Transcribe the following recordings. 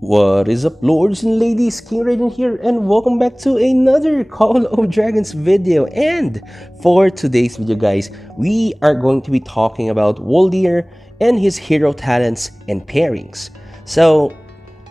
What is up lords and ladies, King Raiden here and welcome back to another Call of Dragons video. And for today's video guys, we are going to be talking about Waldyr and his hero talents and pairings. So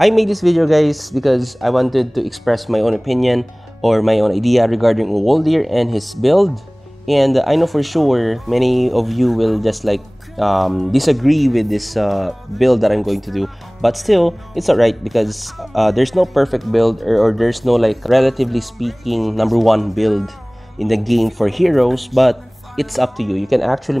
I made this video guys because I wanted to express my own opinion or my own idea regarding Waldyr and his build. And I know for sure many of you will just like um, disagree with this uh, build that I'm going to do but still it's alright because uh, there's no perfect build or, or, there's no like relatively speaking number one build in the game for heroes but it's up to you. You can actually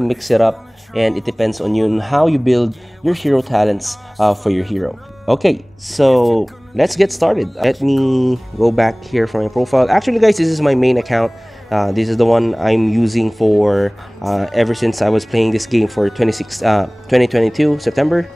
mix it up and it depends on you and how you build your hero talents uh, for your hero. Okay so let's get started. Let me go back here for my profile. Actually guys this is my main account. Uh, this is the one I'm using for uh, ever since I was playing this game for 26, uh, 2022 September.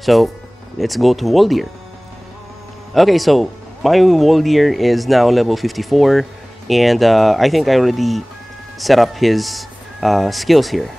So let's go to Waldyr. Okay, so my Waldyr is now level 54 and uh, I think I already set up his uh, skills here.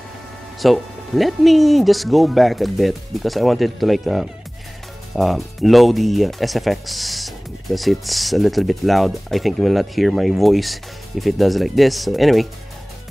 So let me just go back a bit because I wanted to like uh, um, load the SFX because it's a little bit loud. I think you will not hear my voice if it does like this. So anyway,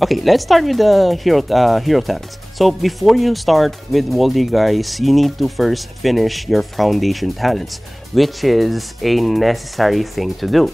okay, let's start with the hero uh, hero talents. So before you start with Waldyr guys, you need to first finish your foundation talents, which is a necessary thing to do.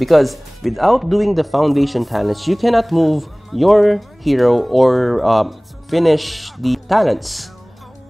Because without doing the foundation talents, you cannot move your hero or um, finish the talents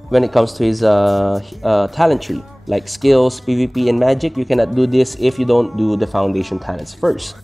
when it comes to his uh, uh, talent tree like skills, PvP, and magic. You cannot do this if you don't do the foundation talents first.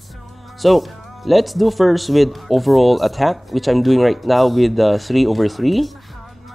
So let's do first with overall attack, which I'm doing right now with the 3 over 3.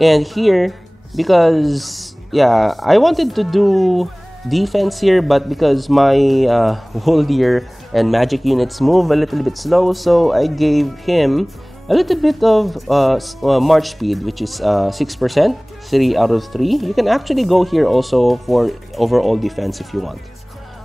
And here, because, yeah, I wanted to do defense here, but because my uh, Waldyr and magic units move a little bit slow, so I gave him a little bit of uh, uh, march speed, which is 6%. Uh, 3 out of 3. You can actually go here also for overall defense if you want.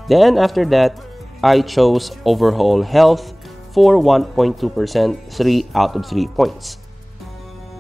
Then after that, I chose overall health for 1.2%, 3 out of 3 points.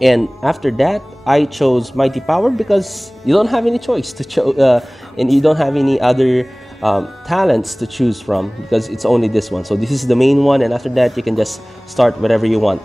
And after that, I chose Mighty Power because you don't have any choice to choose, uh, and you don't have any other um, talents to choose from because it's only this one. So this is the main one, and after that, you can just start whatever you want.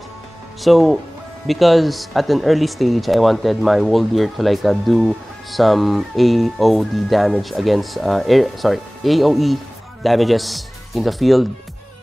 So because at an early stage I wanted my Waldyr to like uh, do some AOD damage against uh, air, sorry AOE damages in the field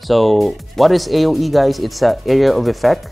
so what is AOE guys it's an area of effect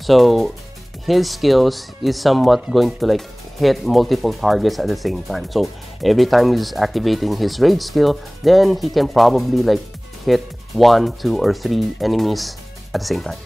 so his skills is somewhat going to like hit multiple targets at the same time so every time he's activating his rage skill then he can probably like hit one two or three enemies at the same time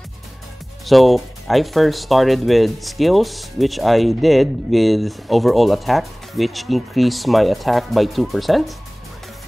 so I first started with skills, which I did with overall attack, which increased my attack by 2%.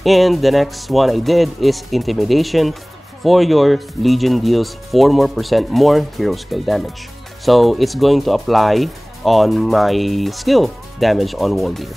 And the next one I did is intimidation. For your legion deals 4 more percent more hero skill damage. So it's going to apply on my skill damage on Waldyr.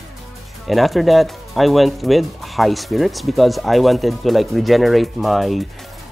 And after that, I went with high spirits because I wanted to like regenerate my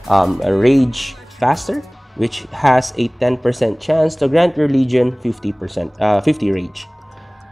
um, rage faster which has a 10% chance to grant your legion 50%, uh, 50 rage.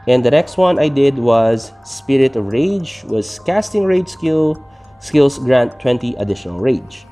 And the next one I did was Spirit of Rage, was casting rage skill, skills grant 20 additional rage.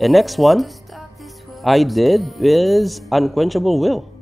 And next one I did is Unquenchable Will.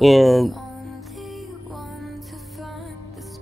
And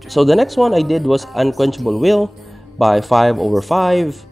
so the next one I did was Unquenchable Will by 5 over 5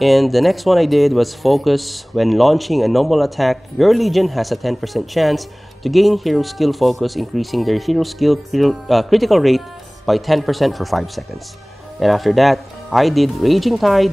and the next one I did was focus. When launching a normal attack, your legion has a 10% chance to gain hero skill focus, increasing their hero skill uh, critical rate by 10% for 5 seconds. And after that, I did Raging Tide.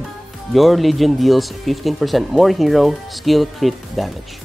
Your legion deals 15% more hero skill crit damage.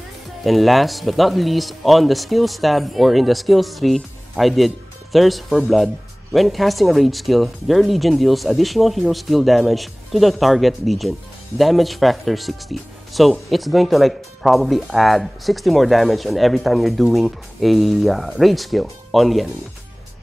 And last but not least, on the skills tab or in the skills tree, I did Thirst for Blood when casting a rage skill, your legion deals additional hero skill damage to the target legion, damage factor 60. So it's going to like probably add 60 more damage on every time you're doing a uh, rage skill on the enemy.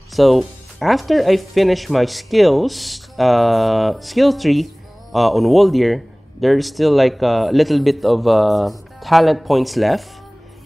So after I finish my skills, uh, skill tree uh, on Waldyr, there's still like a little bit of uh, talent points left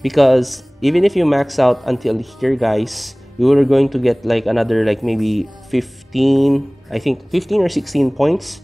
because even if you max out until here guys, you were going to get like another like maybe 15 i think 15 or 16 points.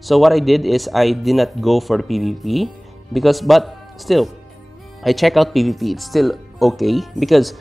So what i did is i did not go for pvp because but still i check out pvp it's still okay because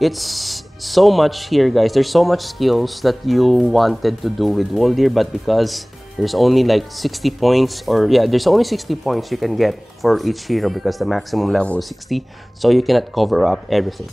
it's so much here guys. There's so much skills that you wanted to do with Waldyr but because there's only like 60 points or yeah there's only 60 points you can get for each hero because the maximum level is 60 so you cannot cover up everything.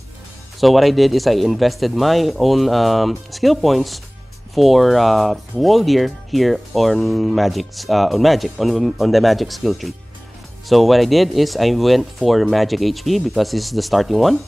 So what I did is I invested my own um, skill points for uh, Waldyr here on Magic's uh, on Magic on, on the Magic skill tree. So what I did is I went for Magic HP because this is the starting one.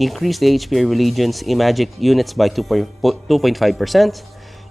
Increase the HP of Legion's magic units by 2.5%,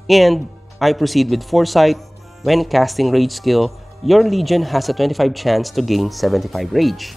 and I proceed with Foresight. When casting Rage skill, your Legion has a 25 chance to gain 75 Rage.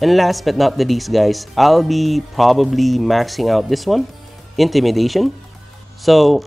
And last but not the least guys, I'll be probably maxing out this one, Intimidation. So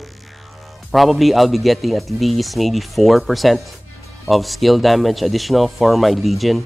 probably I'll be getting at least maybe 4% of skill damage additional for my Legion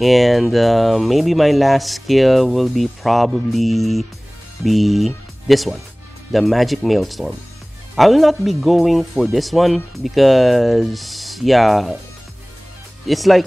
and uh, maybe my last skill will be probably be this one the magic maelstrom i will not be going for this one because yeah it's like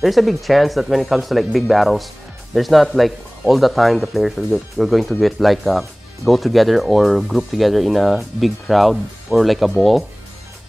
there's a big chance that when it comes to like big battles there's not like all the time the players will get, are going to get like uh, go together or group together in a big crowd or like a ball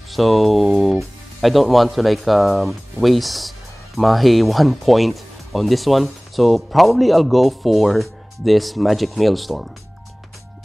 so i don't want to like um, waste my one point on this one. So probably I'll go for this Magic Maelstrom.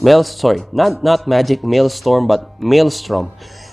Mail, sorry, not, not Magic Maelstrom, but Maelstrom.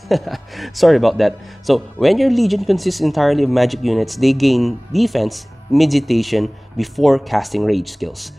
sorry about that. So when your Legion consists entirely of magic units, they gain defense, meditation before casting rage skills.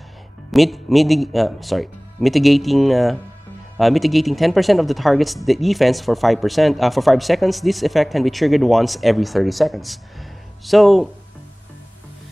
Mit, mit, uh, sorry, mitigating uh, uh, mitigating 10% of the target's defense for 5% uh, for 5 seconds. This effect can be triggered once every 30 seconds. So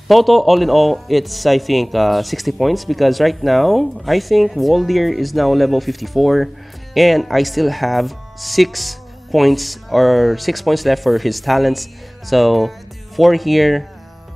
Total, all in all, it's I think uh, 60 points because right now I think Waldyr is now level 54 and I still have 6 points or 6 points left for his talents. So 4 here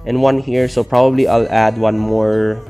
and 1 here. So probably I'll add one more,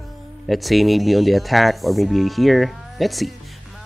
let's say maybe on the attack or maybe here. Let's see.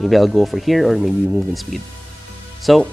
Maybe I'll go for here or maybe movement speed. So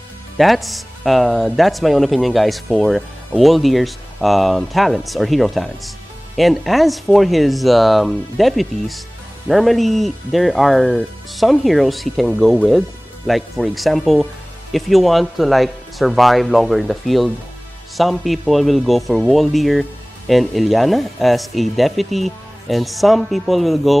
that's uh, that's my own opinion guys for Waldyr's um, talents or hero talents. And as for his um, deputies, normally there are some heroes he can go with. Like for example, if you want to like survive longer in the field, some people will go for Waldyr and Ilyana as a deputy and some people will go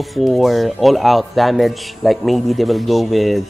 for all-out damage like maybe they will go with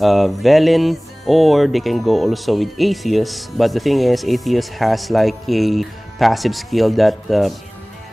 uh, Velyn or they can go also with Atheus but the thing is Atheus has like a passive skill that uh,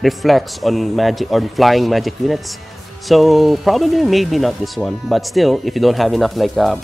reflects on magic or flying magic units. So probably maybe not this one, but still, if you don't have enough like uh,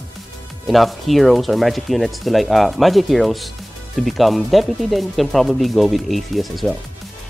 enough heroes or magic units to like uh, magic heroes to become deputy, then you can probably go with Atheus as well.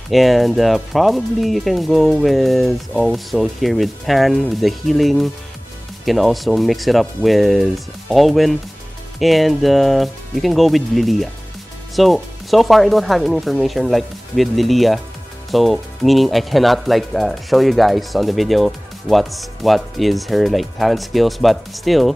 And uh, probably you can go with also here with Pan with the healing. You can also mix it up with Alwyn, and uh, you can go with Lilia. So so far I don't have any information like with Lilia. So meaning I cannot like uh, show you guys on the video what's what is her like talent skills but still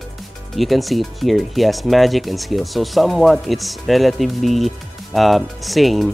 you can see it here. He has magic and skills. So somewhat it's relatively um, same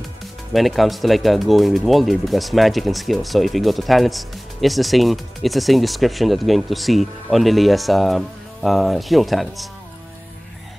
when it comes to like uh, going with Waldyr because magic and skills so if you go to talents it's the same it's the same description that you're going to see on Lilia's um, uh, hero talents.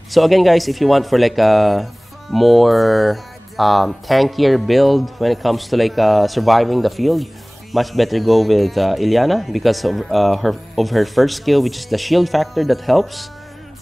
So again guys if you want for like a more um, tankier build when it comes to like uh, surviving the field much better go with uh, Ilyana because of uh, her of her first skill which is the shield factor that helps.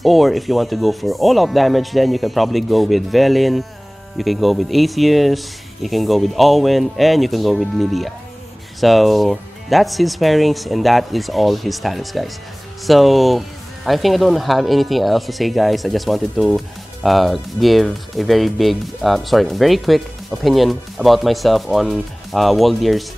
Or if you want to go for all out damage then you can probably go with Velyn you can go with Atheus you can go with Alwyn and you can go with Lilia. So that's his pairings and that is all his talents guys. So I think I don't have anything else to say guys. I just wanted to uh, give a very big, uh, sorry, very quick opinion about myself on uh,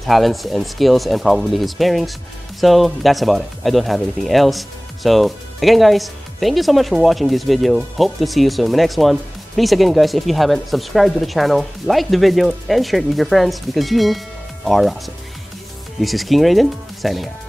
talents and skills and probably his pairings. So that's about it. I don't have anything else. So again, guys, thank you so much for watching this video. Hope to see you soon in the next one. Please again, guys, if you haven't subscribed to the channel, like the video and share it with your friends because you are awesome. This is King Raiden signing out.